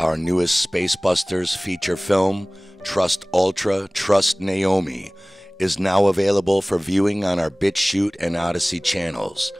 Our newest Spacebusters feature film, Trust Ultra, Trust Naomi, is now available for viewing on our BitChute and Odysee channels.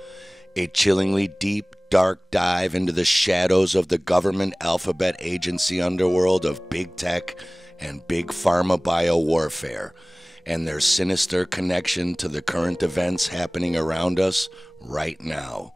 A chillingly deep, dark dive into the shadows of the government alphabet agency underworld of big tech and big pharma bio warfare, and their sinister connection to the current events happening around us right now.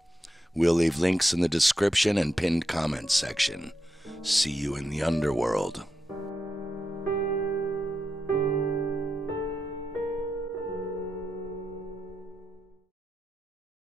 We'll leave links in the description and pinned comments section. See you in the underworld.